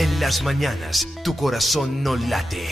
En las mañanas, tu corazón no late,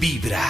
vibra.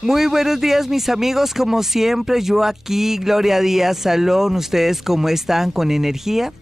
Muy buenos días mis amigos, como siempre yo aquí, Gloria Díaz Salón, ustedes cómo están con energía.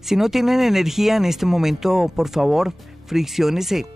Si no tienen energía en este momento, por favor, fricciónese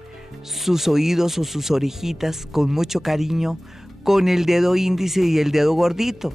sus oídos o sus orejitas con mucho cariño con el dedo índice y el dedo gordito.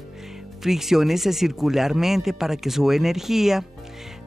Fricciónese circularmente para que suba energía.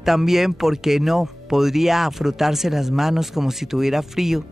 También, ¿por qué no? Podría frotarse las manos como si tuviera frío.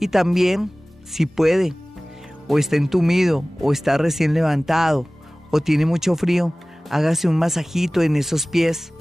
Y también, si puede, o está entumido, o está recién levantado, o tiene mucho frío, hágase un masajito en esos pies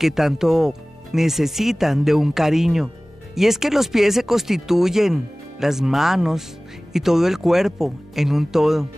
que tanto necesitan de un cariño. Y es que los pies se constituyen, las manos y todo el cuerpo en un todo.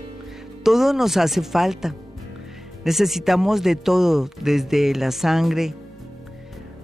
Todo nos hace falta. Necesitamos de todo, desde la sangre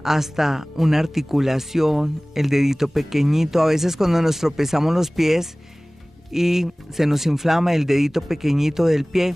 hasta una articulación, el dedito pequeñito. A veces cuando nos tropezamos los pies y se nos inflama el dedito pequeñito del pie,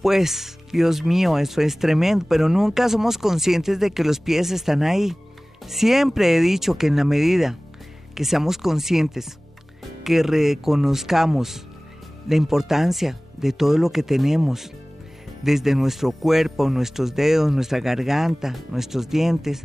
pues Dios mío, eso es tremendo, pero nunca somos conscientes de que los pies están ahí. Siempre he dicho que en la medida que seamos conscientes, que reconozcamos la importancia de todo lo que tenemos, desde nuestro cuerpo, nuestros dedos, nuestra garganta, nuestros dientes,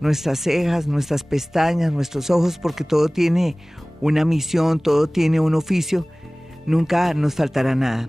nuestras cejas, nuestras pestañas, nuestros ojos, porque todo tiene una misión, todo tiene un oficio, nunca nos faltará nada.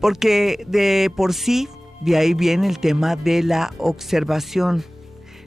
Porque de por sí, de ahí viene el tema de la observación,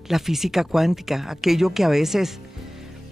la física cuántica, aquello que a veces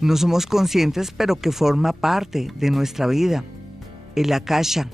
no somos conscientes, pero que forma parte de nuestra vida. El akasha,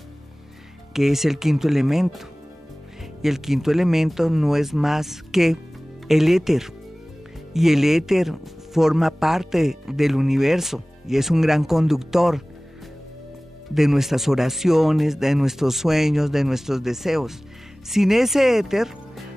que es el quinto elemento. Y el quinto elemento no es más que el éter. Y el éter forma parte del universo y es un gran conductor de nuestras oraciones, de nuestros sueños, de nuestros deseos. Sin ese éter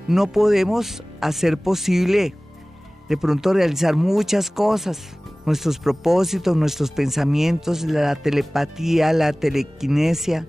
no podemos hacer posible de pronto realizar muchas cosas, nuestros propósitos, nuestros pensamientos, la telepatía, la telequinesia,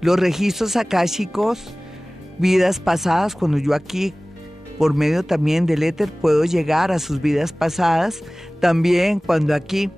los registros akáshicos, vidas pasadas, cuando yo aquí por medio también del éter puedo llegar a sus vidas pasadas, también cuando aquí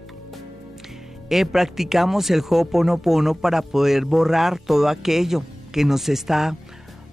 eh, practicamos el Ho'oponopono para poder borrar todo aquello que nos está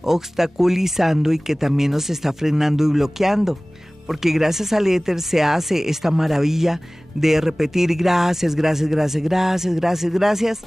obstaculizando y que también nos está frenando y bloqueando. Porque gracias al éter se hace esta maravilla de repetir gracias, gracias, gracias, gracias, gracias, gracias.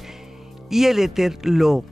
Y el éter lo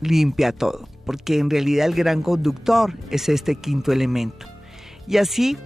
limpia todo. Porque en realidad el gran conductor es este quinto elemento. Y así,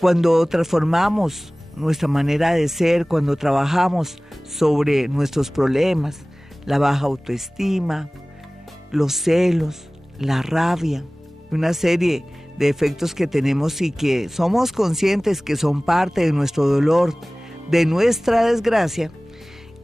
cuando transformamos nuestra manera de ser, cuando trabajamos sobre nuestros problemas, la baja autoestima, los celos, la rabia, una serie de efectos que tenemos y que somos conscientes que son parte de nuestro dolor, de nuestra desgracia,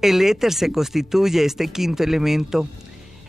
el éter se constituye, este quinto elemento,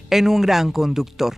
en un gran conductor.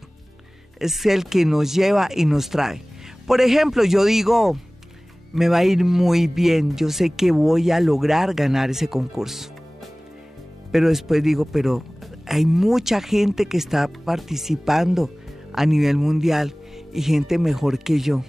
Es el que nos lleva y nos trae. Por ejemplo, yo digo, me va a ir muy bien, yo sé que voy a lograr ganar ese concurso. Pero después digo, pero hay mucha gente que está participando a nivel mundial y gente mejor que yo.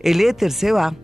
El éter se va,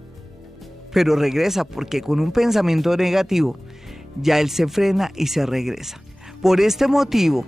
pero regresa porque con un pensamiento negativo ya él se frena y se regresa. Por este motivo,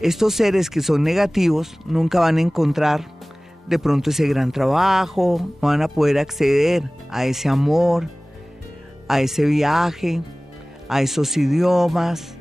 estos seres que son negativos nunca van a encontrar de pronto ese gran trabajo, no van a poder acceder a ese amor, a ese viaje, a esos idiomas,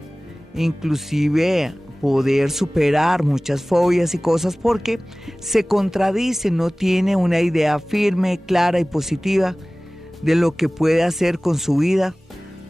inclusive poder superar muchas fobias y cosas porque se contradice, no tiene una idea firme, clara y positiva de lo que puede hacer con su vida,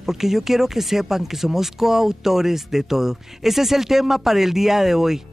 porque yo quiero que sepan que somos coautores de todo. Ese es el tema para el día de hoy.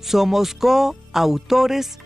Somos coautores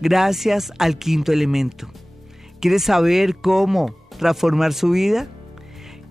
gracias al quinto elemento. ¿Quiere saber cómo transformar su vida?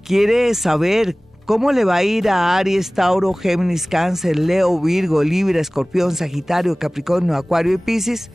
¿Quiere saber cómo le va a ir a Aries, Tauro, Géminis, Cáncer, Leo, Virgo, Libra, Escorpión, Sagitario, Capricornio, Acuario y Piscis?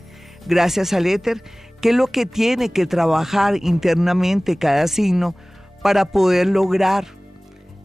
Gracias al éter. ¿Qué es lo que tiene que trabajar internamente cada signo para poder lograr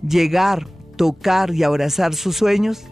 llegar, tocar y abrazar sus sueños?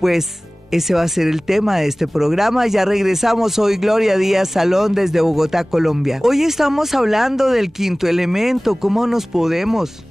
Pues ese va a ser el tema de este programa. Ya regresamos hoy, Gloria Díaz Salón, desde Bogotá, Colombia. Hoy estamos hablando del quinto elemento, cómo nos podemos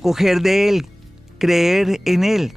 coger de Él, creer en Él,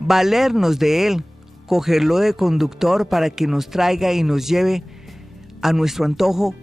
valernos de Él, cogerlo de conductor para que nos traiga y nos lleve a nuestro antojo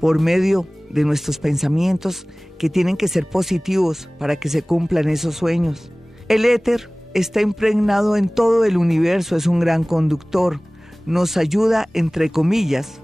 por medio de nuestros pensamientos que tienen que ser positivos para que se cumplan esos sueños. El éter está impregnado en todo el universo, es un gran conductor, nos ayuda, entre comillas,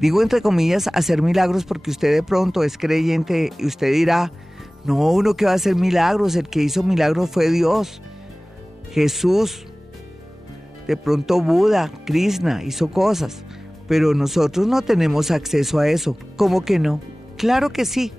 digo entre comillas, a hacer milagros porque usted de pronto es creyente y usted dirá, no, uno que va a hacer milagros, el que hizo milagros fue Dios, Jesús, de pronto Buda, Krishna hizo cosas, pero nosotros no tenemos acceso a eso. ¿Cómo que no? Claro que sí.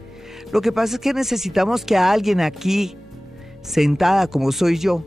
Lo que pasa es que necesitamos que alguien aquí, sentada como soy yo,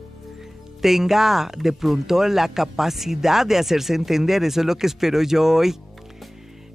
tenga de pronto la capacidad de hacerse entender. Eso es lo que espero yo hoy.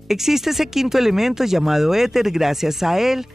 Existe ese quinto elemento llamado éter, gracias a él,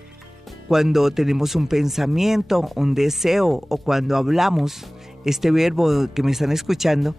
cuando tenemos un pensamiento, un deseo o cuando hablamos, este verbo que me están escuchando,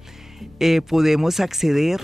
eh, podemos acceder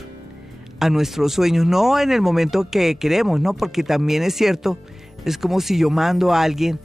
a nuestros sueños, no en el momento que queremos, ¿no? Porque también es cierto, es como si yo mando a alguien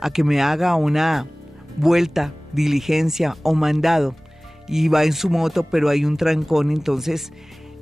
a que me haga una vuelta, diligencia o mandado y va en su moto, pero hay un trancón, entonces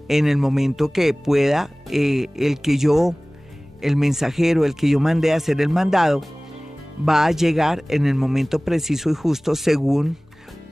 en el momento que pueda, eh, el que yo, el mensajero, el que yo mandé a hacer el mandado, va a llegar en el momento preciso y justo según,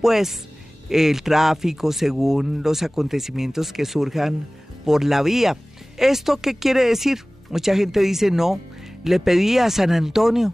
pues, el tráfico según los acontecimientos que surjan por la vía. ¿Esto qué quiere decir? Mucha gente dice, no, le pedí a San Antonio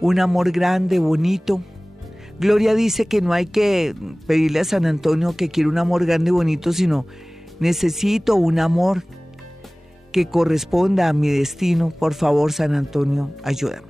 un amor grande, bonito. Gloria dice que no hay que pedirle a San Antonio que quiere un amor grande, bonito, sino necesito un amor que corresponda a mi destino. Por favor, San Antonio, ayúdame.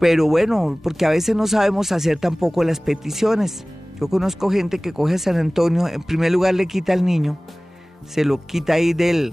Pero bueno, porque a veces no sabemos hacer tampoco las peticiones. Yo conozco gente que coge a San Antonio, en primer lugar le quita al niño, se lo quita ahí del,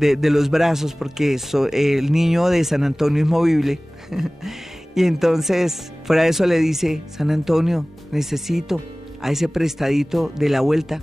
de, los brazos, porque el niño de San Antonio es movible. y entonces, fuera de eso le dice, San Antonio, necesito a ese prestadito de la vuelta.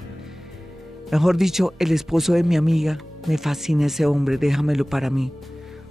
Mejor dicho, el esposo de mi amiga, me fascina ese hombre, déjamelo para mí.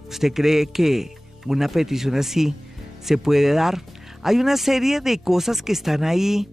¿Usted cree que una petición así se puede dar? Hay una serie de cosas que están ahí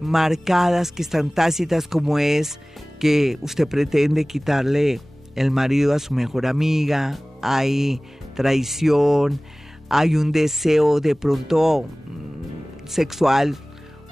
marcadas, que están tácitas, como es que usted pretende quitarle el marido a su mejor amiga, hay traición, hay un deseo de pronto mm, sexual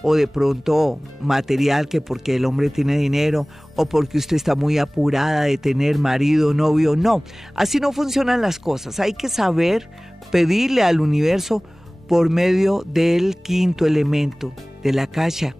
o de pronto material que porque el hombre tiene dinero o porque usted está muy apurada de tener marido, novio, no. Así no funcionan las cosas. Hay que saber pedirle al universo por medio del quinto elemento, de la cacha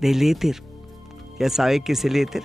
del éter. Ya sabe que es el éter.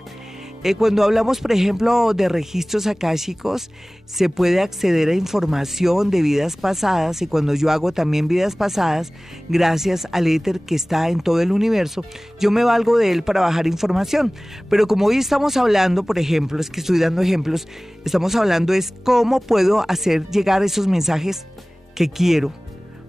Eh, cuando hablamos, por ejemplo, de registros akáshicos, se puede acceder a información de vidas pasadas y cuando yo hago también vidas pasadas, gracias al éter que está en todo el universo, yo me valgo de él para bajar información. Pero como hoy estamos hablando, por ejemplo, es que estoy dando ejemplos, estamos hablando es cómo puedo hacer llegar esos mensajes que quiero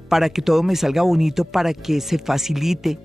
para que todo me salga bonito, para que se facilite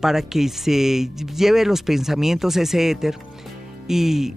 para que se lleve los pensamientos ese éter y,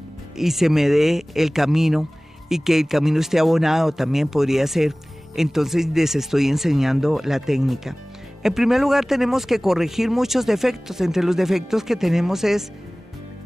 se me dé el camino y que el camino esté abonado también podría ser. Entonces les estoy enseñando la técnica. En primer lugar tenemos que corregir muchos defectos. Entre los defectos que tenemos es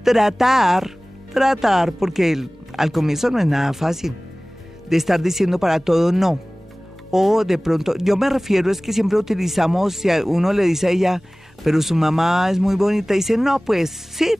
tratar, tratar, porque al comienzo no es nada fácil, de estar diciendo para todo no. O de pronto, yo me refiero es que siempre utilizamos, si uno le dice a ella, pero su mamá es muy bonita, y dice, no, pues sí,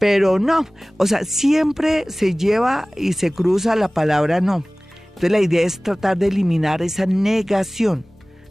pero no. O sea, siempre se lleva y se cruza la palabra no. Entonces la idea es tratar de eliminar esa negación.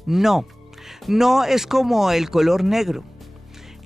No. No es como el color negro,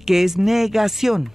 que es negación,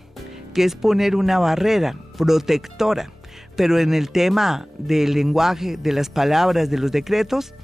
que es poner una barrera protectora. Pero en el tema del lenguaje, de las palabras, de los decretos,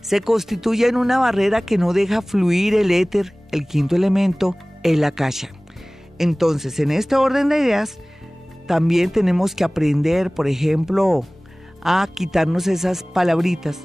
se constituye en una barrera que no deja fluir el éter, el quinto elemento, el akasha. Entonces, en este orden de ideas, también tenemos que aprender, por ejemplo, a quitarnos esas palabritas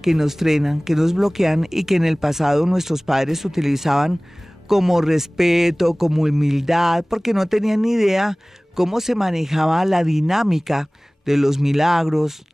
que nos frenan, que nos bloquean y que en el pasado nuestros padres utilizaban como respeto, como humildad, porque no tenían ni idea cómo se manejaba la dinámica de los milagros,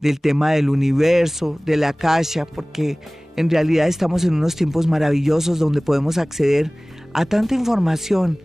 del tema del universo, de la cacha, porque En realidad estamos en unos tiempos maravillosos donde podemos acceder a tanta información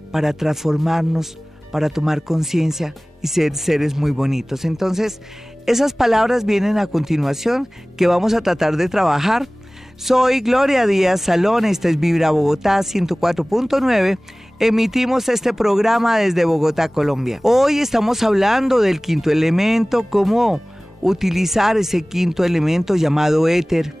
para transformarnos, para tomar conciencia y ser seres muy bonitos. Entonces, esas palabras vienen a continuación que vamos a tratar de trabajar. Soy Gloria Díaz Salón, esta es Vibra Bogotá 104.9. Emitimos este programa desde Bogotá, Colombia. Hoy estamos hablando del quinto elemento, cómo utilizar ese quinto elemento llamado éter,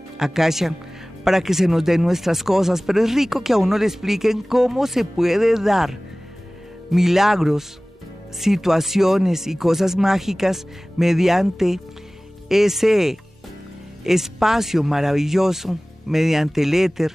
akasha, para que se nos den nuestras cosas. Pero es rico que a uno le expliquen cómo se puede dar milagros, situaciones y cosas mágicas mediante ese espacio maravilloso, mediante el éter,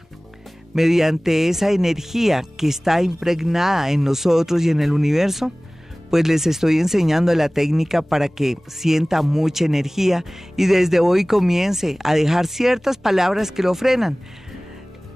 mediante esa energía que está impregnada en nosotros y en el universo, pues les estoy enseñando la técnica para que sienta mucha energía y desde hoy comience a dejar ciertas palabras que lo frenan.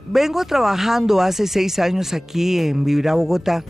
Vengo trabajando hace seis años aquí en Vibra Bogotá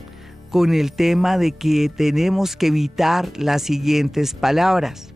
con el tema de que tenemos que evitar las siguientes palabras.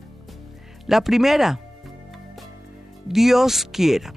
La primera, Dios quiera.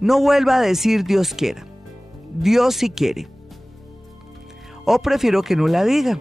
No vuelva a decir Dios quiera. Dios si quiere. O prefiero que no la diga.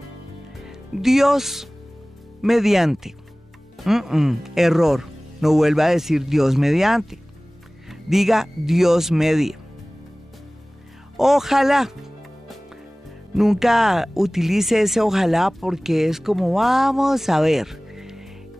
Dios mediante. error. No vuelva a decir Dios mediante. Diga Dios media. Ojalá Nunca utilice ese ojalá porque es como vamos a ver.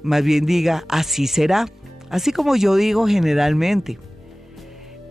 Más bien diga, así será. Así como yo digo generalmente.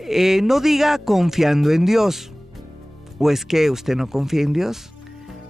Eh, no diga confiando en Dios. ¿O es que usted no confía en Dios?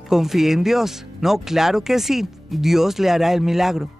Confíe en Dios. No, claro que sí. Dios le hará el milagro.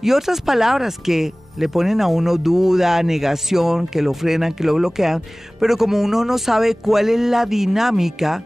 Y otras palabras que le ponen a uno duda, negación, que lo frenan, que lo bloquean. Pero como uno no sabe cuál es la dinámica,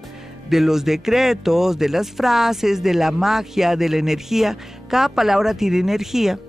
de los decretos, de las frases, de la magia, de la energía. Cada palabra tiene energía.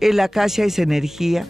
El acacia es energía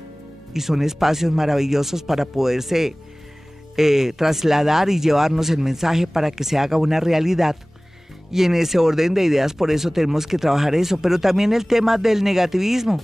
y son espacios maravillosos para poderse eh, trasladar y llevarnos el mensaje para que se haga una realidad. Y en ese orden de ideas, por eso tenemos que trabajar eso. Pero también el tema del negativismo.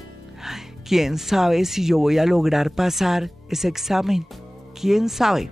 ¿Quién sabe si yo voy a lograr pasar ese examen? ¿Quién sabe?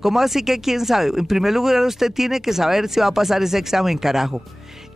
¿Cómo así que quién sabe? En primer lugar, usted tiene que saber si va a pasar ese examen, carajo.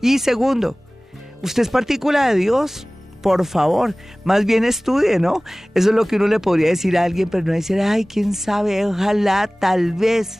Y segundo, usted es partícula de Dios. Por favor, más bien estudie, ¿no? Eso es lo que uno le podría decir a alguien, pero no decir, ay, quién sabe, ojalá, tal vez.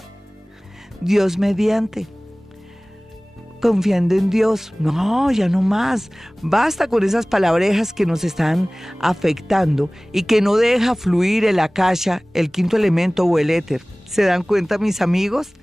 Dios mediante. Confiando en Dios. No, ya no más. Basta con esas palabrejas que nos están afectando y que no deja fluir el akasha, el quinto elemento o el éter. ¿Se dan cuenta mis amigos?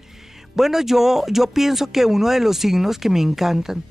Bueno, yo, yo pienso que uno de los signos que me encantan,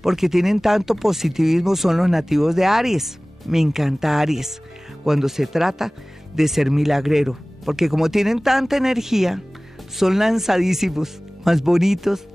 porque tienen tanto positivismo, son los nativos de Aries. Me encanta Aries, cuando se trata de ser milagrero, porque como tienen tanta energía, son lanzadísimos, más bonitos,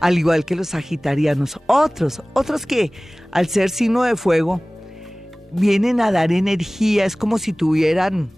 al igual que los sagitarianos. Otros, otros que al ser signo de fuego, vienen a dar energía, es como si tuvieran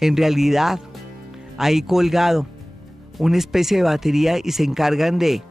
en realidad ahí colgado, una especie de batería y se encargan de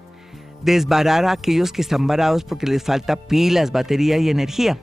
desbarar a aquellos que están varados porque les falta pilas, batería y energía.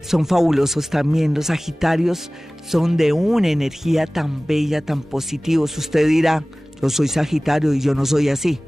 Son fabulosos también, los Sagitarios son de una energía tan bella, tan positiva. Usted dirá, yo soy Sagitario y yo no soy así.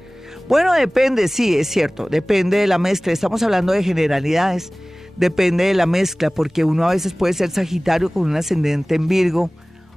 Bueno, depende, sí, es cierto, depende de la mezcla. Estamos hablando de generalidades, depende de la mezcla, porque uno a veces puede ser Sagitario con un ascendente en Virgo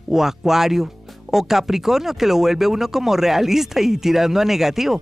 o Acuario o Capricornio, que lo vuelve uno como realista y tirando a negativo.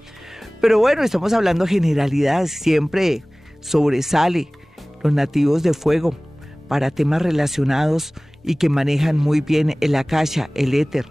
Pero bueno, estamos hablando generalidades, siempre sobresale los nativos de fuego para temas relacionados y que manejan muy bien el akasha, el éter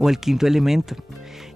o el quinto elemento.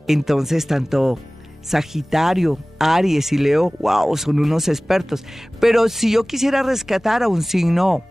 Entonces, tanto Sagitario, Aries y Leo, wow, son unos expertos. Pero si yo quisiera rescatar a un signo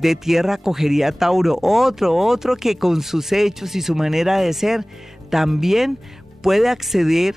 de tierra cogería Tauro, otro, otro que con sus hechos y su manera de ser también puede acceder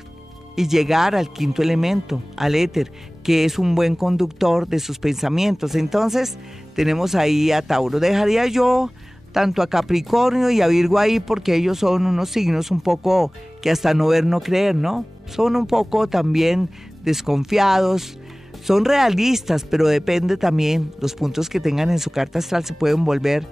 y llegar al quinto elemento, al éter, que es un buen conductor de sus pensamientos. Entonces, tenemos ahí a Tauro. Dejaría yo tanto a Capricornio y a Virgo ahí porque ellos son unos signos un poco que hasta no ver, no creer, ¿no? Son un poco también desconfiados, son realistas, pero depende también, los puntos que tengan en su carta astral se pueden volver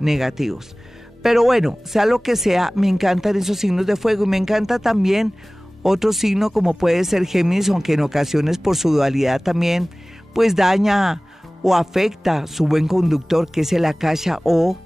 negativos. Pero bueno, sea lo que sea, me encantan esos signos de fuego y me encanta también otro signo como puede ser Géminis, aunque en ocasiones por su dualidad también pues daña o afecta su buen conductor, que es el akasha, o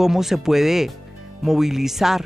cómo se puede movilizar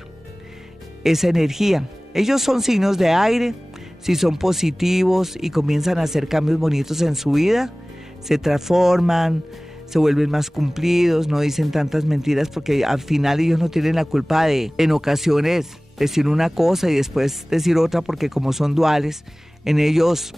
esa energía. Ellos son signos de aire, si son positivos y comienzan a hacer cambios bonitos en su vida, se transforman, se vuelven más cumplidos, no dicen tantas mentiras porque al final ellos no tienen la culpa de, en ocasiones, decir una cosa y después decir otra porque como son duales, en ellos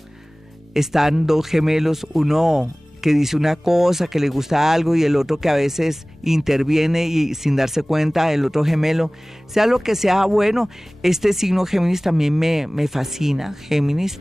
están dos gemelos, uno que dice una cosa, que le gusta algo y el otro que a veces interviene y sin darse cuenta, el otro gemelo, sea lo que sea, bueno, este signo Géminis también me, me fascina, Géminis.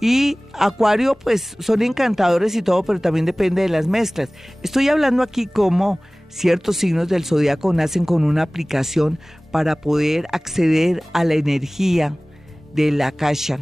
Y Acuario, pues son encantadores y todo, pero también depende de las mezclas. Estoy hablando aquí como ciertos signos del zodiaco nacen con una aplicación para poder acceder a la energía de la cacha,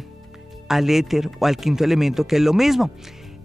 al éter o al quinto elemento, que es lo mismo.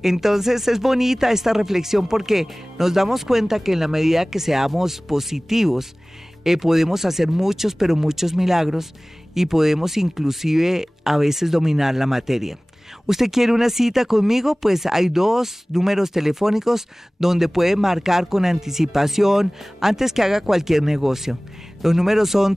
Entonces es bonita esta reflexión porque nos damos cuenta que en la medida que seamos positivos, eh, podemos hacer muchos, pero muchos milagros y podemos inclusive a veces dominar la materia. ¿Usted quiere una cita conmigo? Pues hay dos números telefónicos donde puede marcar con anticipación antes que haga cualquier negocio. Los números son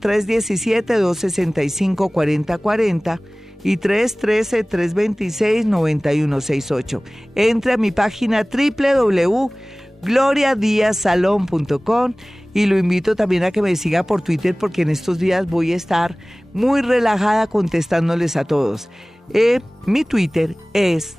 317-265-4040 y 313-326-9168. Entre a mi página www.gloriadiasalón.com y lo invito también a que me siga por Twitter porque en estos días voy a estar muy relajada contestándoles a todos. Eh, mi Twitter es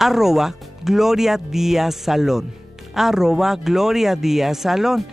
arroba Gloria Díaz Salón. Arroba Gloria Díaz Salón.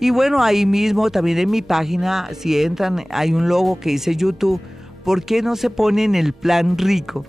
Y bueno, ahí mismo también en mi página, si entran, hay un logo que dice YouTube ¿por qué no se pone en el plan rico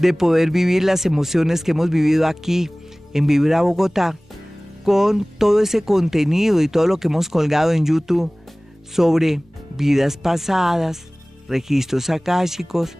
de poder vivir las emociones que hemos vivido aquí en Vivir a Bogotá con todo ese contenido y todo lo que hemos colgado en YouTube sobre vidas pasadas, registros akáshicos,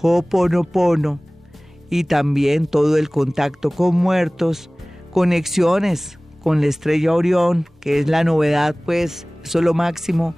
Ho'oponopono y también todo el contacto con muertos, conexiones con la estrella Orión, que es la novedad, pues eso es lo máximo,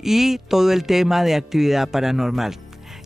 y todo el tema de actividad paranormal.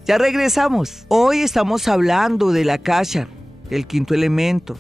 Ya regresamos. Hoy estamos hablando de la cacha, del quinto elemento,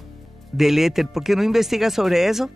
del éter. ¿Por qué no investiga sobre eso?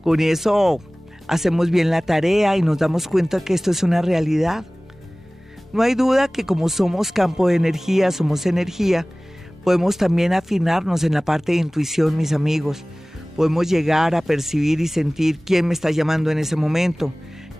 Con eso hacemos bien la tarea y nos damos cuenta que esto es una realidad. No hay duda que como somos campo de energía, somos energía, podemos también afinarnos en la parte de intuición, mis amigos. Podemos llegar a percibir y sentir quién me está llamando en ese momento,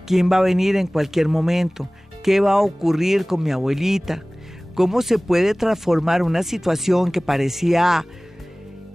quién va a venir en cualquier momento, qué va a ocurrir con mi abuelita, cómo se puede transformar una situación que parecía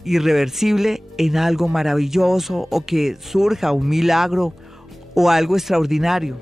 irreversible en algo maravilloso o que surja un milagro o algo extraordinario.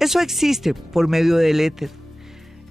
Eso existe por medio del éter.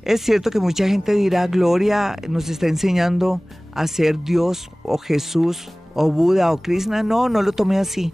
Es cierto que mucha gente dirá, Gloria nos está enseñando a ser Dios o Jesús o Buda o Krishna. No, no lo tomé así.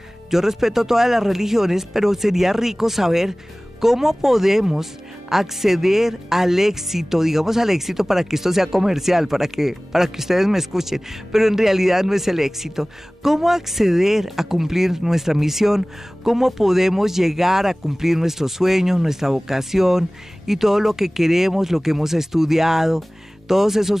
Yo respeto todas las religiones, pero sería rico saber cómo podemos acceder al éxito, digamos al éxito para que esto sea comercial, para que, para que ustedes me escuchen, pero en realidad no es el éxito. ¿Cómo acceder a cumplir nuestra misión? ¿Cómo podemos llegar a cumplir nuestros sueños, nuestra vocación y todo lo que queremos, lo que hemos estudiado? Todos esos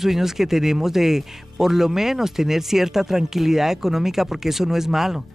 sueños que tenemos de por lo menos tener cierta tranquilidad económica, porque eso no es malo.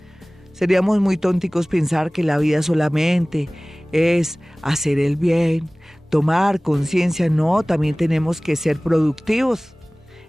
Seríamos muy tónticos pensar que la vida solamente es hacer el bien, tomar conciencia, no, también tenemos que ser productivos.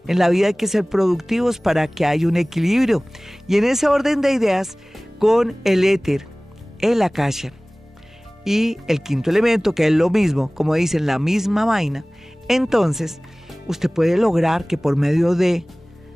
En la vida hay que ser productivos para que haya un equilibrio. Y en ese orden de ideas, con el éter, el akasha y el quinto elemento, que es lo mismo, como dicen, la misma vaina, entonces usted puede lograr que por medio de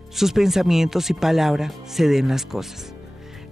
sus pensamientos y palabras se den las cosas.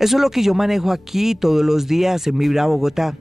Eso es lo que yo manejo aquí todos los días en Vibra Bogotá,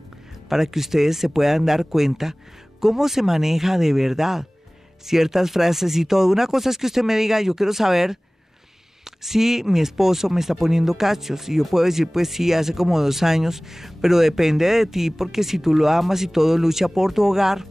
para que ustedes se puedan dar cuenta cómo se maneja de verdad ciertas frases y todo. Una cosa es que usted me diga, yo quiero saber si mi esposo me está poniendo cachos. Y yo puedo decir, pues sí, hace como dos años, pero depende de ti, porque si tú lo amas y todo lucha por tu hogar,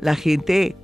la gente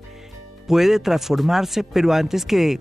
puede transformarse, pero antes que,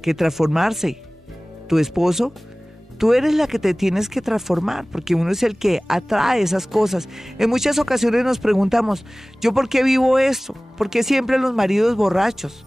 que transformarse, tu esposo Tú eres la que te tienes que transformar, porque uno es el que atrae esas cosas. En muchas ocasiones nos preguntamos, ¿yo por qué vivo esto? ¿Por qué siempre los maridos borrachos?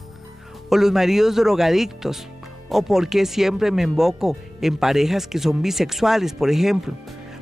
¿O los maridos drogadictos? ¿O por qué siempre me invoco en parejas que son bisexuales, por ejemplo?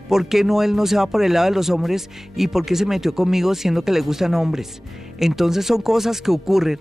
¿Por qué no no se va por el lado de los hombres y por qué se metió conmigo siendo que le gustan hombres? Entonces son cosas que ocurren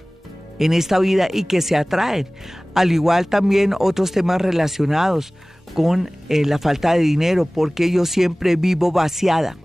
en esta vida y que se atraen. Al igual también otros temas relacionados con eh, la falta de dinero, porque yo siempre vivo vaciada.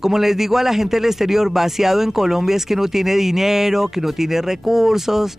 Como les digo a la gente del exterior, vaciado en Colombia es que no tiene dinero, que no tiene recursos,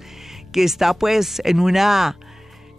que está pues en una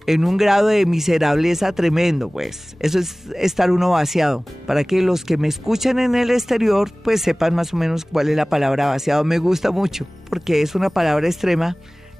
en un grado de miserableza tremendo, pues. Eso es estar uno vaciado. Para que los que me escuchan en el exterior, pues sepan más o menos cuál es la palabra vaciado. Me gusta mucho, porque es una palabra extrema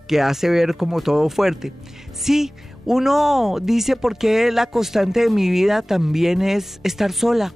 que hace ver como todo fuerte. Sí, uno dice por qué la constante de mi vida también es estar sola.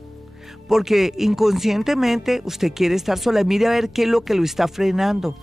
Porque inconscientemente usted quiere estar sola. Mire a ver qué es lo que lo está frenando.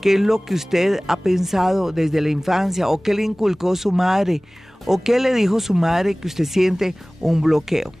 ¿Qué es lo que usted ha pensado desde la infancia? ¿O qué le inculcó su madre? ¿O qué le dijo su madre que usted siente un bloqueo?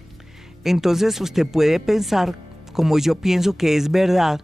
Entonces usted puede pensar, como yo pienso que es verdad,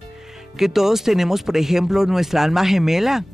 que todos tenemos, por ejemplo, nuestra alma gemela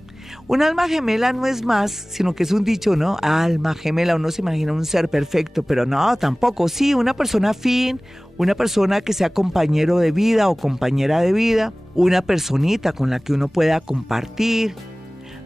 un alma gemela no es más, sino que es un dicho, ¿no? Alma gemela, uno se imagina un ser perfecto, pero no, tampoco. Sí, una persona fin, una persona que sea compañero de vida o compañera de vida, una personita con la que uno pueda compartir,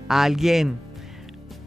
alguien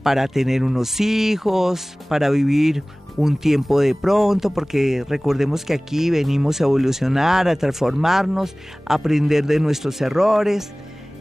para tener unos hijos, para vivir un tiempo de pronto, porque recordemos que aquí venimos a evolucionar, a transformarnos, a aprender de nuestros errores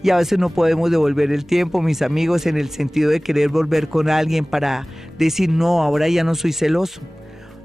y a veces no podemos devolver el tiempo, mis amigos, en el sentido de querer volver con alguien para decir, no, ahora ya no soy celoso.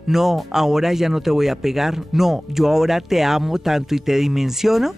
No, ahora ya no te voy a pegar. No, yo ahora te amo tanto y te dimensiono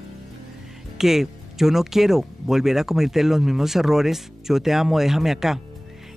que yo no quiero volver a cometer los mismos errores. Yo te amo, déjame acá.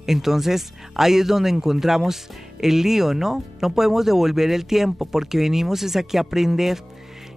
Entonces ahí es donde encontramos el lío, ¿no? No podemos devolver el tiempo porque venimos es aquí a aprender.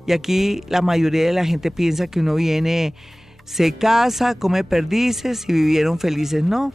Y aquí la mayoría de la gente piensa que uno viene se casa, come perdices y vivieron felices. No,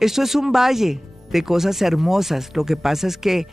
esto es un valle de cosas hermosas. Lo que pasa es que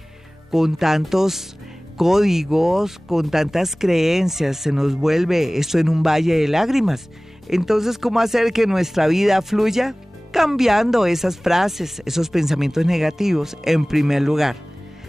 con tantos códigos, con tantas creencias, se nos vuelve esto en un valle de lágrimas. Entonces, ¿cómo hacer que nuestra vida fluya? Cambiando esas frases, esos pensamientos negativos, en primer lugar.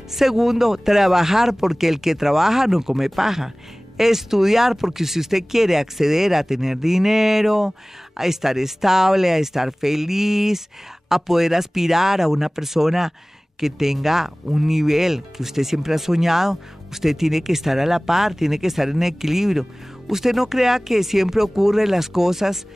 Segundo, trabajar porque el que trabaja no come paja estudiar, porque si usted quiere acceder a tener dinero, a estar estable, a estar feliz, a poder aspirar a una persona que tenga un nivel que usted siempre ha soñado, usted tiene que estar a la par, tiene que estar en equilibrio. Usted no crea que siempre ocurren las cosas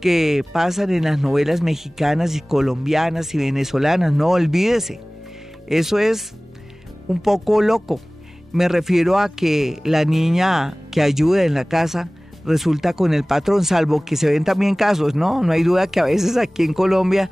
que pasan en las novelas mexicanas y colombianas y venezolanas, no olvídese. Eso es un poco loco. Me refiero a que la niña que ayuda en la casa resulta con el patrón, salvo que se ven también casos, ¿no? No hay duda que a veces aquí en Colombia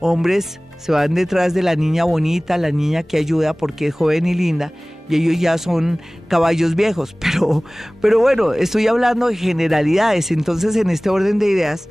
hombres se van detrás de la niña bonita, la niña que ayuda porque es joven y linda, y ellos ya son caballos viejos. Pero, pero bueno, estoy hablando de generalidades, entonces en este orden de ideas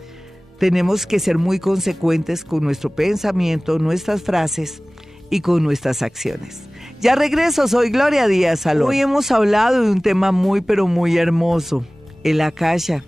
tenemos que ser muy consecuentes con nuestro pensamiento, nuestras frases y con nuestras acciones. Ya regreso, soy Gloria Díaz Salón. Hoy hemos hablado de un tema muy pero muy hermoso, el akasha,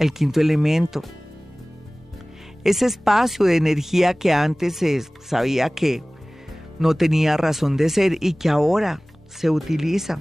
el quinto elemento. Ese espacio de energía que antes se sabía que no tenía razón de ser y que ahora se utiliza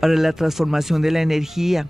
para la transformación de la energía.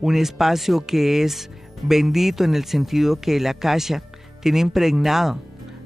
Un espacio que es bendito en el sentido que el akasha tiene impregnado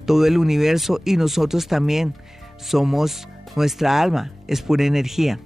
todo el universo y nosotros también somos nuestra alma es pura energía.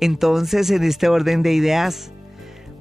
Entonces, en este orden de ideas,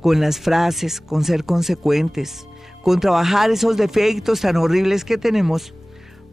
con las frases, con ser consecuentes, con trabajar esos defectos tan horribles que tenemos,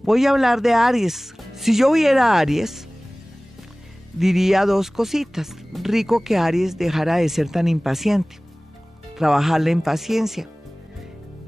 voy a hablar de Aries. Si yo viera Aries, diría dos cositas. Rico que Aries dejara de ser tan impaciente, trabajar la impaciencia.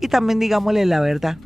Y también digámosle la verdad,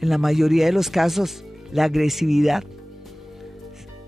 en la mayoría de los casos, la agresividad.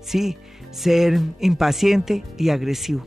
Sí, ser impaciente y agresivo.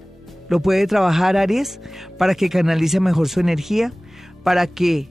Lo puede trabajar Aries para que canalice mejor su energía, para que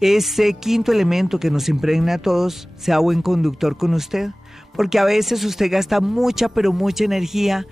ese quinto elemento que nos impregna a todos sea buen conductor con usted, porque a veces usted gasta mucha, pero mucha energía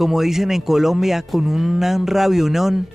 como dicen en Colombia, con un rabionón,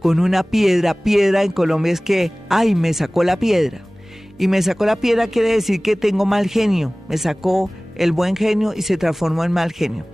con una piedra. Piedra en Colombia es que, ay, me sacó la piedra. Y me sacó la piedra quiere decir que tengo mal genio. Me sacó el buen genio y se transformó en mal genio.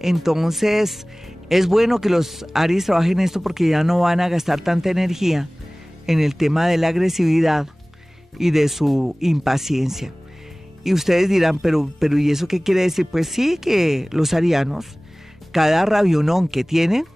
Entonces, es bueno que los Aries trabajen esto porque ya no van a gastar tanta energía en el tema de la agresividad y de su impaciencia. Y ustedes dirán, pero, pero ¿y eso qué quiere decir? Pues sí, que los arianos cada rabionón que tienen,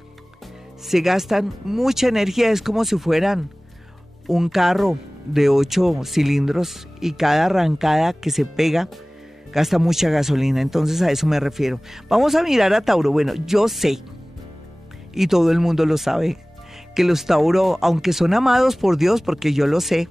se gastan mucha energía. Es como si fueran un carro de ocho cilindros y cada arrancada que se pega gasta mucha gasolina. Entonces a eso me refiero. Vamos a mirar a Tauro. Bueno, yo sé, y todo el mundo lo sabe, que los Tauro, aunque son amados por Dios, porque yo lo sé,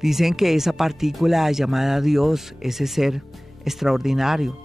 dicen que esa partícula llamada Dios, ese ser extraordinario,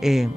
eh,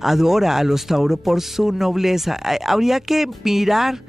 adora a los Tauro por su nobleza. Habría que mirar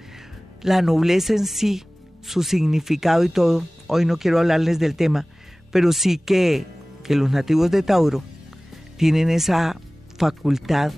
la nobleza en sí, su significado y todo. Hoy no quiero hablarles del tema, pero sí que, que los nativos de Tauro tienen esa facultad,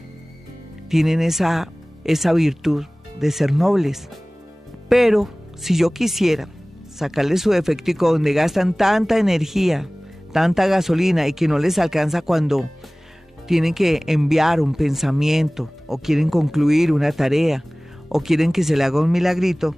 tienen esa, esa virtud de ser nobles. Pero si yo quisiera sacarle su efectico donde gastan tanta energía, tanta gasolina y que no les alcanza cuando tienen que enviar un pensamiento o quieren concluir una tarea o quieren que se le haga un milagrito,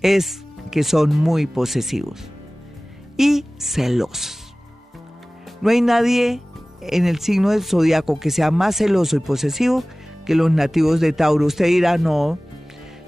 es que son muy posesivos y celosos. No hay nadie en el signo del zodiaco que sea más celoso y posesivo que los nativos de Tauro. Usted dirá, no,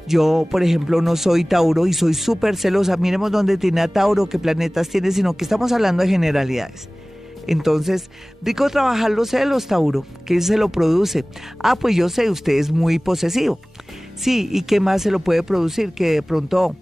yo, por ejemplo, no soy Tauro y soy súper celosa. Miremos dónde tiene a Tauro, qué planetas tiene, sino que estamos hablando de generalidades. Entonces, rico trabajar los celos, Tauro. ¿Qué se lo produce? Ah, pues yo sé, usted es muy posesivo. Sí, ¿y qué más se lo puede producir? Que de pronto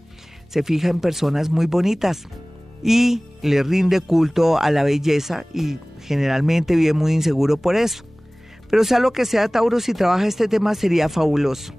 se fija en personas muy bonitas y le rinde culto a la belleza y generalmente vive muy inseguro por eso. Pero sea lo que sea, Tauro, si trabaja este tema sería fabuloso.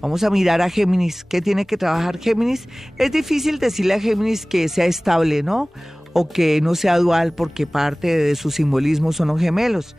Vamos a mirar a Géminis. ¿Qué tiene que trabajar Géminis? Es difícil decirle a Géminis que sea estable, ¿no? o que no sea dual porque parte de su simbolismo son los gemelos.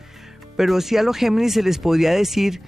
Pero sí a los Géminis se les podría decir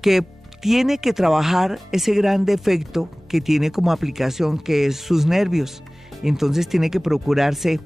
que tiene que trabajar ese gran defecto que tiene como aplicación, que es sus nervios. Entonces tiene que procurarse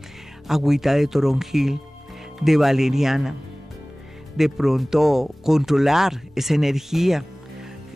agüita de toronjil, de valeriana, de pronto controlar esa energía.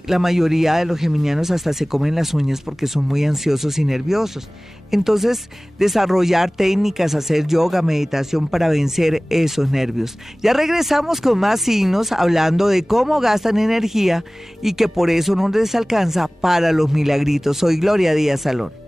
La mayoría de los geminianos hasta se comen las uñas porque son muy ansiosos y nerviosos. Entonces, desarrollar técnicas, hacer yoga, meditación para vencer esos nervios. Ya regresamos con más signos hablando de cómo gastan energía y que por eso no les alcanza para los milagritos. Soy Gloria Díaz Salón.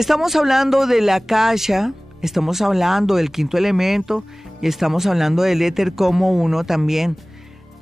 Estamos hablando de la caja, estamos hablando del quinto elemento y estamos hablando del éter como uno también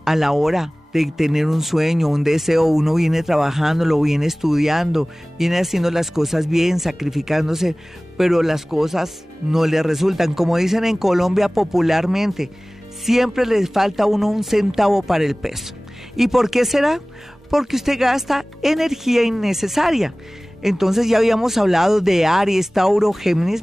a la hora de tener un sueño, un deseo, uno viene trabajando, lo viene estudiando, viene haciendo las cosas bien, sacrificándose, pero las cosas no le resultan. Como dicen en Colombia popularmente, siempre les falta a uno un centavo para el peso. ¿Y por qué será? Porque usted gasta energía innecesaria. Entonces ya habíamos hablado de Aries, Tauro, Géminis,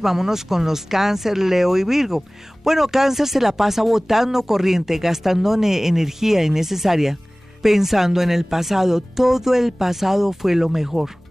vámonos con los Cáncer, Leo y Virgo. Bueno, Cáncer se la pasa botando corriente, gastando energía innecesaria, pensando en el pasado. Todo el pasado fue lo mejor.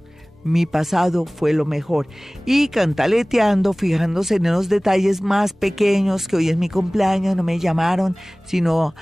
Mi pasado fue lo mejor. Y cantaleteando, fijándose en los detalles más pequeños, que hoy es mi cumpleaños, no me llamaron, sino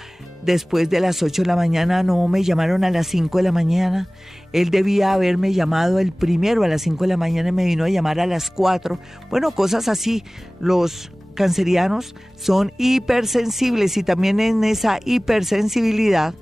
después de las 8 de la mañana, no me llamaron a las 5 de la mañana. Él debía haberme llamado el primero a las 5 de la mañana y me vino a llamar a las 4. Bueno, cosas así. Los cancerianos son hipersensibles y también en esa hipersensibilidad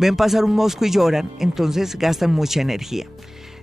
ven pasar un mosco y lloran, entonces gastan mucha energía.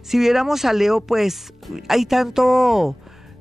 Si viéramos a Leo, pues hay tanto,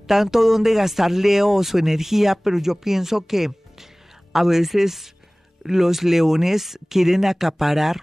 tanto donde gastar Leo su energía, pero yo pienso que a veces los leones quieren acaparar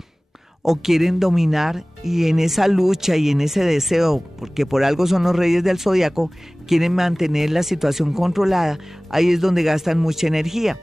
o quieren dominar y en esa lucha y en ese deseo, porque por algo son los reyes del zodiaco, quieren mantener la situación controlada, ahí es donde gastan mucha energía.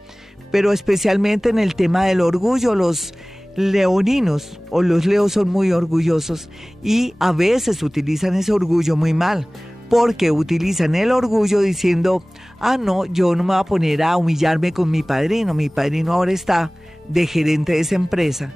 Pero especialmente en el tema del orgullo, los leoninos o los leos son muy orgullosos y a veces utilizan ese orgullo muy mal, porque utilizan el orgullo diciendo, ah, no, yo no me voy a poner a humillarme con mi padrino, mi padrino ahora está de gerente de esa empresa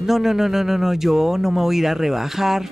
no, no, no, no, no, no, yo no me voy a ir a rebajar,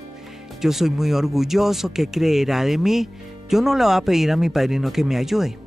yo soy muy orgulloso, ¿qué creerá de mí? Yo no le voy a pedir a mi padrino que me ayude.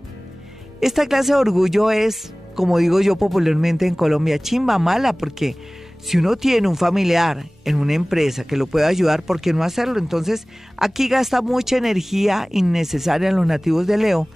Esta clase de orgullo es, como digo yo popularmente en Colombia, chimba mala, porque si uno tiene un familiar en una empresa que lo puede ayudar, ¿por qué no hacerlo? Entonces, aquí gasta mucha energía innecesaria en los nativos de Leo,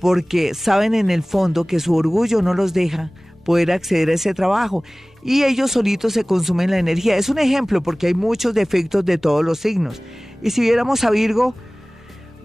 porque saben en el fondo que su orgullo no los deja poder acceder a ese trabajo y ellos solitos se consumen la energía. Es un ejemplo porque hay muchos defectos de todos los signos. Y si viéramos a Virgo,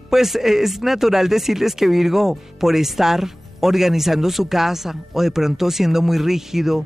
pues es natural decirles que Virgo, por estar organizando su casa o de pronto siendo muy rígido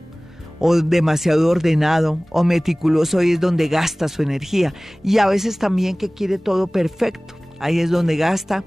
o demasiado ordenado o meticuloso, ahí es donde gasta su energía. Y a veces también que quiere todo perfecto, ahí es donde gasta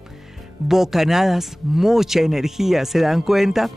bocanadas, mucha energía, ¿se dan cuenta?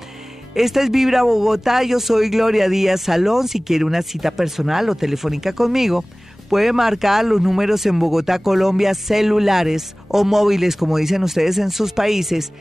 Esta es Vibra Bogotá, yo soy Gloria Díaz Salón, si quiere una cita personal o telefónica conmigo, puede marcar los números en Bogotá, Colombia, celulares o móviles, como dicen ustedes en sus países,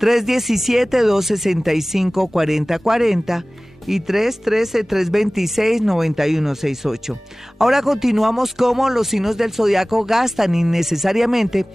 317-265-4040 y 313-326-9168. Ahora continuamos cómo los signos del zodiaco gastan innecesariamente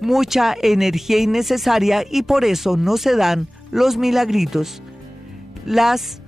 mucha energía innecesaria y por eso no se dan los milagritos, las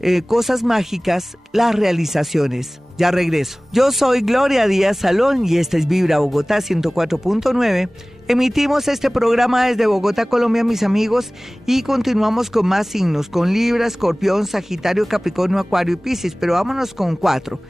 eh, cosas mágicas, las realizaciones. Ya regreso. Yo soy Gloria Díaz Salón y esta es Vibra Bogotá 104.9. Emitimos este programa desde Bogotá, Colombia, mis amigos, y continuamos con más signos, con Libra, Escorpión, Sagitario, Capricornio, Acuario y Piscis, pero vámonos con cuatro.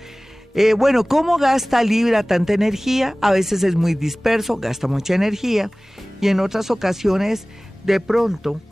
Eh, bueno, ¿cómo gasta Libra tanta energía? A veces es muy disperso, gasta mucha energía, y en otras ocasiones, de pronto,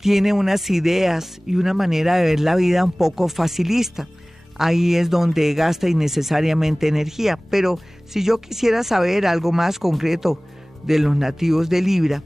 tiene unas ideas y una manera de ver la vida un poco facilista ahí es donde gasta innecesariamente energía. Pero si yo quisiera saber algo más concreto de los nativos de Libra,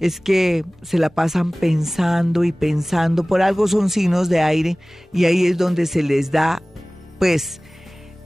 es que se la pasan pensando y pensando, por algo son signos de aire y ahí es donde se les da pues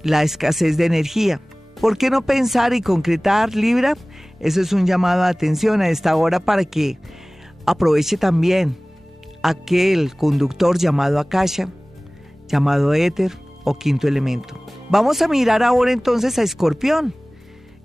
la escasez de energía. ¿Por qué no pensar y concretar Libra? Eso es un llamado a atención a esta hora para que aproveche también aquel conductor llamado Akasha, llamado Éter, o quinto elemento. Vamos a mirar ahora entonces a Escorpión.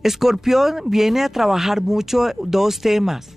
Escorpión viene a trabajar mucho dos temas,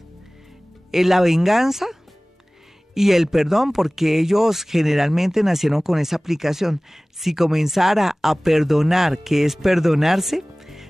la venganza y el perdón, porque ellos generalmente nacieron con esa aplicación. Si comenzara a perdonar, que es perdonarse,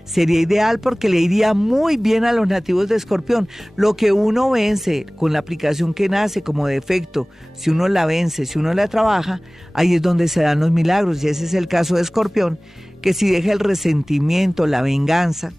sería ideal porque le iría muy bien a los nativos de Escorpión. Lo que uno vence con la aplicación que nace como defecto, si uno la vence, si uno la trabaja, ahí es donde se dan los milagros. Y ese es el caso de Escorpión, que si deja el resentimiento, la venganza,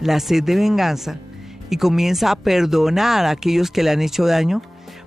la sed de venganza, y comienza a perdonar a aquellos que le han hecho daño,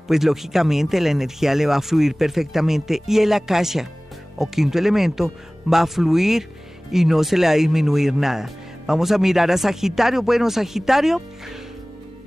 pues lógicamente la energía le va a fluir perfectamente y el akasha o quinto elemento va a fluir y no se le va a disminuir nada. Vamos a mirar a Sagitario. Bueno, Sagitario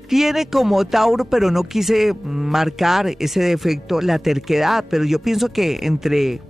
tiene como Tauro, pero no quise marcar ese defecto, la terquedad, pero yo pienso que entre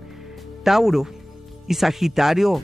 Tauro y Sagitario,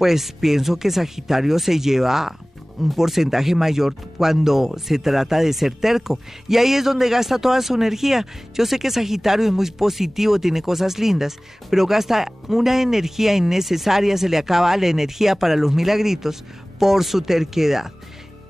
pues pienso que Sagitario se lleva un porcentaje mayor cuando se trata de ser terco. Y ahí es donde gasta toda su energía. Yo sé que Sagitario es muy positivo, tiene cosas lindas, pero gasta una energía innecesaria, se le acaba la energía para los milagritos por su terquedad.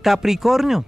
Capricornio.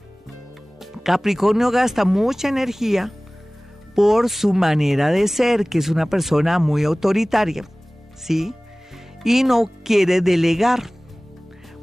Capricornio gasta mucha energía por su manera de ser, que es una persona muy autoritaria, ¿sí? Y no quiere delegar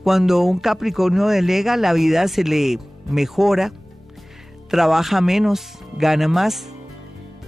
cuando un Capricornio delega, la vida se le mejora, trabaja menos, gana más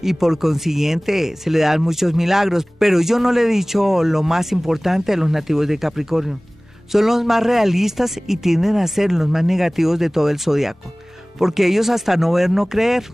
y por consiguiente se le dan muchos milagros. Pero yo no le he dicho lo más importante a los nativos de Capricornio. Son los más realistas y tienden a ser los más negativos de todo el zodiaco, porque ellos hasta no ver no creer.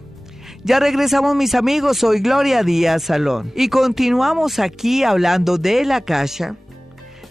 Ya regresamos mis amigos, soy Gloria Díaz Salón y continuamos aquí hablando de la caja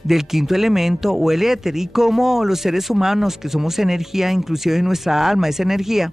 del quinto elemento o el éter y cómo los seres humanos que somos energía, inclusive nuestra alma es energía,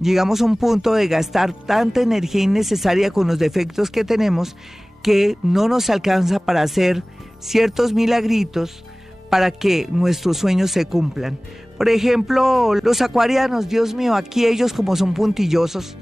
llegamos a un punto de gastar tanta energía innecesaria con los defectos que tenemos que no nos alcanza para hacer ciertos milagritos para que nuestros sueños se cumplan. Por ejemplo, los acuarianos, Dios mío, aquí ellos como son puntillosos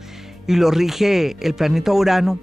y lo rige el planeta Urano,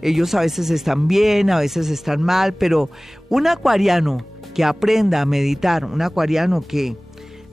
ellos a veces están bien, a veces están mal, pero un acuariano que aprenda a meditar, un acuariano que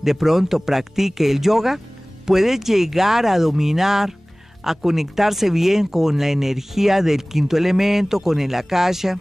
de pronto practique el yoga, puede llegar a dominar, a conectarse bien con la energía del quinto elemento, con el akasha,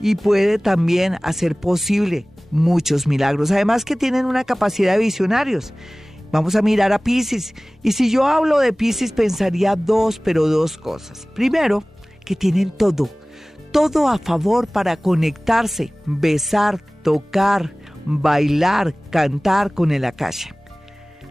y puede también hacer posible muchos milagros. Además que tienen una capacidad de visionarios. Vamos a mirar a Pisces. Y si yo hablo de Pisces, pensaría dos, pero dos cosas. Primero, que tienen todo. Todo a favor para conectarse, besar, tocar, bailar, cantar con el Akasha.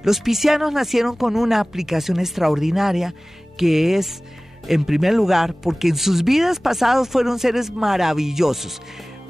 Los piscianos nacieron con una aplicación extraordinaria que es, en primer lugar, porque en sus vidas pasadas fueron seres maravillosos.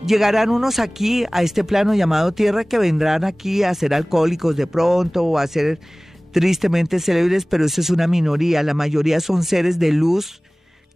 Llegarán unos aquí a este plano llamado Tierra que vendrán aquí a ser alcohólicos de pronto o a ser tristemente célebres, pero eso es una minoría. La mayoría son seres de luz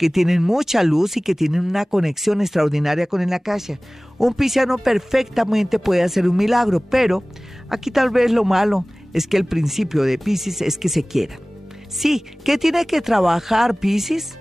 que tienen mucha luz y que tienen una conexión extraordinaria con el Akasha. Un pisciano perfectamente puede hacer un milagro, pero aquí tal vez lo malo es que el principio de Pisces es que se quiera. Sí, ¿qué tiene que trabajar Pisces?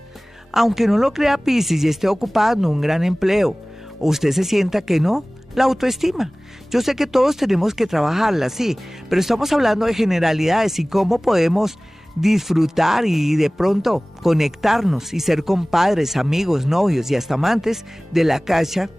Aunque no lo crea Pisces y esté ocupando un gran empleo, o usted se sienta que no, la autoestima. Yo sé que todos tenemos que trabajarla, sí, pero estamos hablando de generalidades y cómo podemos disfrutar y de pronto conectarnos y ser compadres, amigos, novios y hasta amantes de la cacha,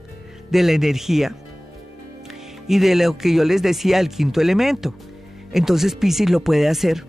de la energía y de lo que yo les decía, el quinto elemento. Entonces Pisces lo puede hacer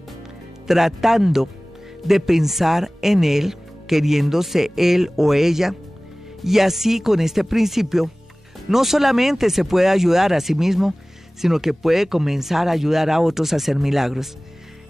tratando de pensar en él, queriéndose él o ella, y así con este principio, no solamente se puede ayudar a sí mismo, sino que puede comenzar a ayudar a otros a hacer milagros.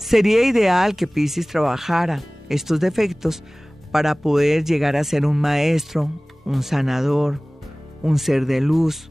Sería ideal que Pisces trabajara estos defectos para poder llegar a ser un maestro, un sanador, un ser de luz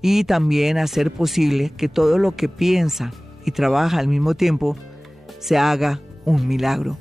y también hacer posible que todo lo que piensa y trabaja al mismo tiempo se haga un milagro.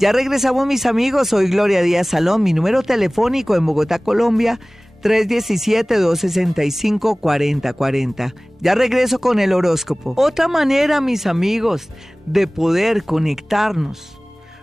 Ya regresamos mis amigos, soy Gloria Díaz Salón, mi número telefónico en Bogotá, Colombia, 317-265-4040. Ya regreso con el horóscopo. Otra manera, mis amigos, de poder conectarnos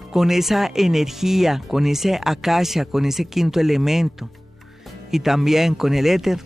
con esa energía, con ese akasha, con ese quinto elemento y también con el éter,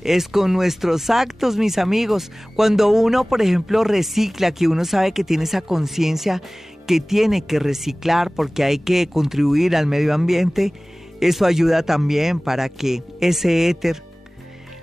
es con nuestros actos, mis amigos. Cuando uno, por ejemplo, recicla, que uno sabe que tiene esa conciencia que tiene que reciclar porque hay que contribuir al medio ambiente, eso ayuda también para que ese éter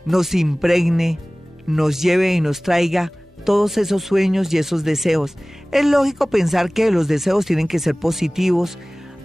nos impregne, nos lleve y nos traiga todos esos sueños y esos deseos. Es lógico pensar que los deseos tienen que ser positivos,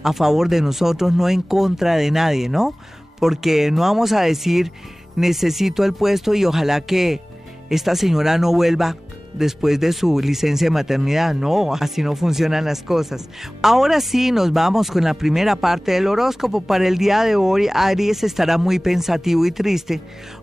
a favor de nosotros, no en contra de nadie, ¿no? Porque no vamos a decir necesito el puesto y ojalá que esta señora no vuelva después de su licencia de maternidad. No, así no funcionan las cosas. Ahora sí, nos vamos con la primera parte del horóscopo. Para el día de hoy, Aries estará muy pensativo y triste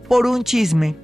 por un chisme,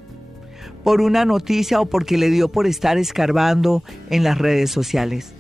por una noticia o porque le dio por estar escarbando en las redes sociales.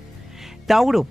Tauro,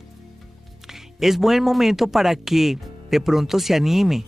es buen momento para que de pronto se anime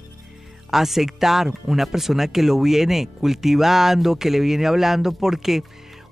a aceptar una persona que lo viene cultivando, que le viene hablando, porque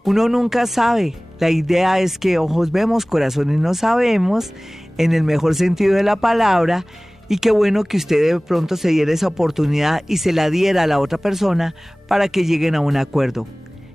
uno nunca sabe. La idea es que ojos vemos, corazones no sabemos, en el mejor sentido de la palabra, y qué bueno que usted de pronto se diera esa oportunidad y se la diera a la otra persona para que lleguen a un acuerdo.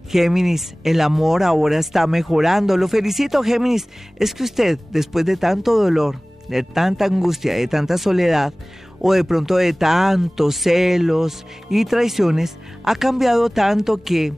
Géminis, el amor ahora está mejorando. Lo felicito, Géminis. Es que usted, después de tanto dolor, de tanta angustia, de tanta soledad, o de pronto de tantos celos y traiciones, ha cambiado tanto que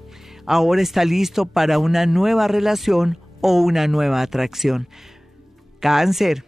ahora está listo para una nueva relación o una nueva atracción. Cáncer.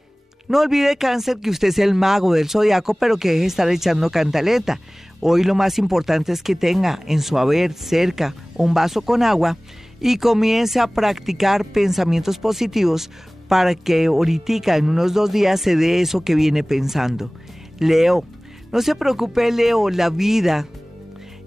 No olvide cáncer que usted es el mago del zodiaco, pero que deje estar echando cantaleta. Hoy lo más importante es que tenga en su haber cerca un vaso con agua y comience a practicar pensamientos positivos para que ahorita en unos dos días se dé eso que viene pensando. Leo, no se preocupe Leo, la vida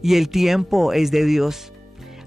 y el tiempo es de Dios.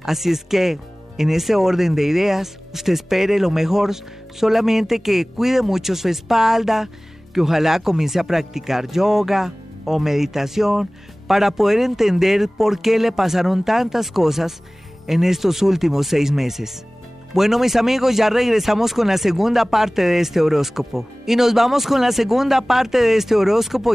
Así es que, en ese orden de ideas, usted espere lo mejor, solamente que cuide mucho su espalda, que ojalá comience a practicar yoga o meditación para poder entender por qué le pasaron tantas cosas en estos últimos seis meses. Bueno, mis amigos, ya regresamos con la segunda parte de este horóscopo. Y nos vamos con la segunda parte de este horóscopo.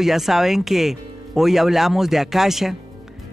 Ya saben que Hoy hablamos de Akasha,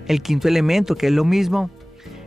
el quinto elemento, que es lo mismo,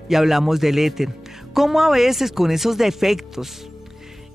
y hablamos del éter. ¿Cómo a veces con esos defectos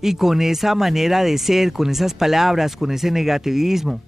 y con esa manera de ser, con esas palabras, con ese negativismo,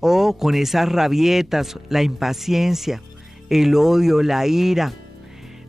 o con esas rabietas, la impaciencia, el odio, la ira,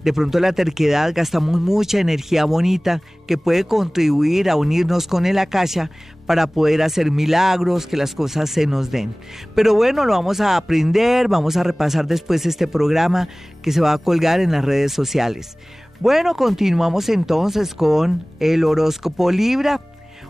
de pronto la terquedad, gastamos mucha energía bonita que puede contribuir a unirnos con el akasha para poder hacer milagros, que las cosas se nos den. Pero bueno, lo vamos a aprender, vamos a repasar después este programa que se va a colgar en las redes sociales. Bueno, continuamos entonces con el horóscopo Libra.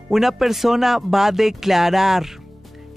Una persona va a declarar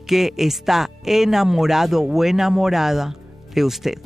que está enamorado o enamorada de usted.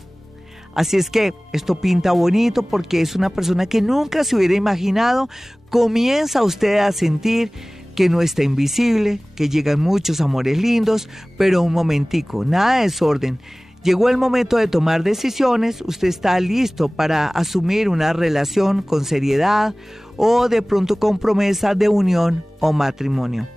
Así es que esto pinta bonito porque es una persona que nunca se hubiera imaginado. Comienza usted a sentir que no está invisible, que llegan muchos amores lindos, pero un momentico, nada de desorden. Llegó el momento de tomar decisiones, usted está listo para asumir una relación con seriedad o de pronto con promesa de unión o matrimonio.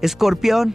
Escorpión,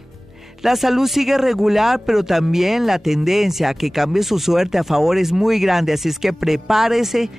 la salud sigue regular, pero también la tendencia a que cambie su suerte a favor es muy grande, así es que prepárese,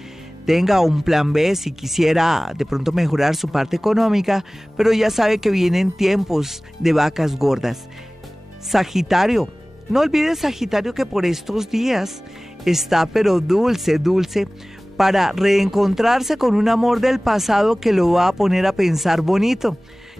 tenga un plan B si quisiera de pronto mejorar su parte económica, pero ya sabe que vienen tiempos de vacas gordas. Sagitario, no olvide Sagitario que por estos días está pero dulce, dulce para reencontrarse con un amor del pasado que lo va a poner a pensar bonito.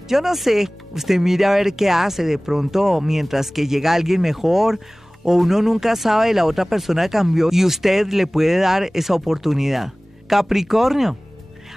Yo no sé, usted mire a ver qué hace de pronto mientras que llega alguien mejor o uno nunca sabe, la otra persona cambió y usted le puede dar esa oportunidad. Capricornio,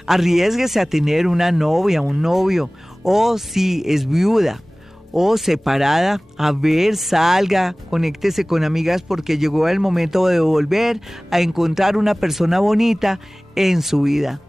arriesguese a tener una novia, un novio, o si es viuda o separada, a ver, salga, conéctese con amigas porque llegó el momento de volver a encontrar una persona bonita en su vida.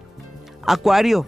Acuario,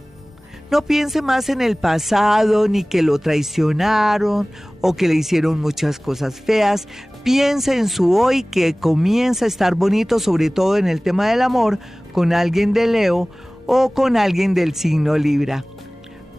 no piense más en el pasado, ni que lo traicionaron o que le hicieron muchas cosas feas. Piense en su hoy que comienza a estar bonito, sobre todo en el tema del amor, con alguien de Leo o con alguien del signo Libra.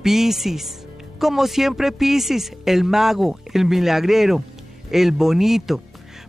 Piscis. Como siempre Piscis, el mago, el milagrero, el bonito,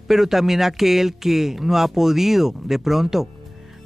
pero también aquel que no ha podido de pronto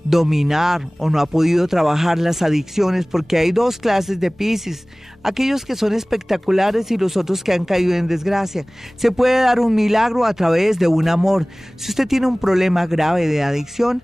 dominar o no ha podido trabajar las adicciones, porque hay dos clases de Pisces, aquellos que son espectaculares y los otros que han caído en desgracia. Se puede dar un milagro a través de un amor. Si usted tiene un problema grave de adicción,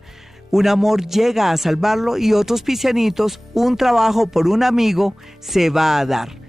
un amor llega a salvarlo y otros piscianitos, un trabajo por un amigo se va a dar.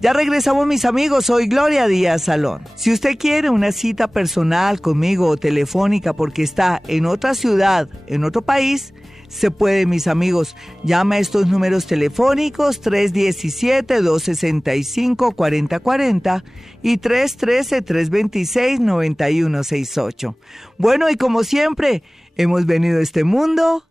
Ya regresamos mis amigos, soy Gloria Díaz Salón. Si usted quiere una cita personal conmigo o telefónica porque está en otra ciudad, en otro país, se puede mis amigos. Llama a estos números telefónicos 317-265-4040 y 313-326-9168. Bueno, y como siempre, hemos venido a este mundo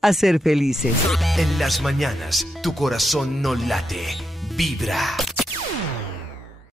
a ser felices. En las mañanas, tu corazón no late, Vibra.